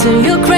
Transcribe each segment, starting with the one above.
till you're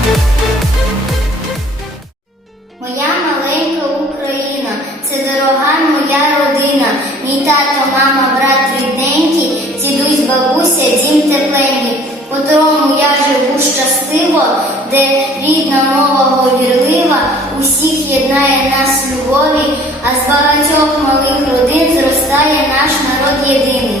маленька Україна, це дорога моя родина, мій тато, мама, брат рідненький, дідусь, бабуся, дім тепленький, по котрому я живу щасливо, де рідна мова говірлива, усіх єднає нас любові, а з багатьох малих родин зростає наш народ єдиний.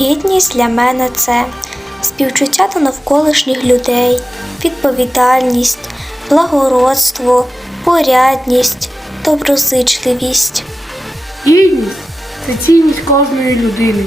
Гідність для мене це співчуття до навколишніх людей, відповідальність, благородство, порядність, доброзичливість. Гідність це цінність кожної людини.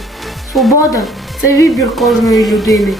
Свобода це вибір кожної людини.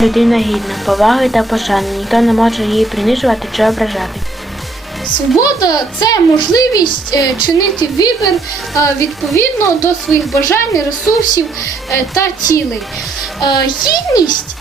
Людина гідна, поваги та пошани. Ніхто не може її принижувати чи ображати. Свобода це можливість е, чинити вибір е, відповідно до своїх бажань, ресурсів е, та цілей. Гідність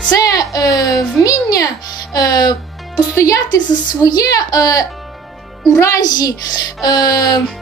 це вміння постояти за своє. У разі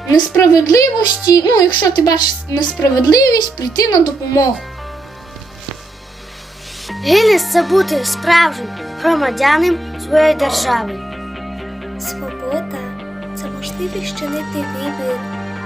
несправедливості, ну, якщо ти бачиш несправедливість, прийти на допомогу. Гідність це бути справжнім громадянин своєї держави. Свобода це можливість чинити вибір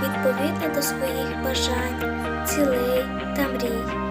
відповідно до своїх бажань, цілей та мрій.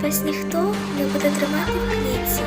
Весь ніхто не буде тримати в клітці,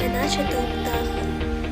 неначе до птаха.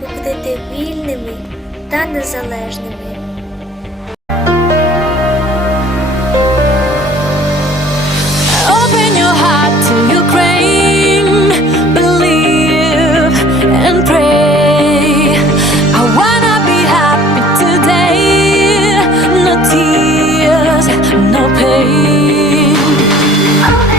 Ви будете вільними та незалежними.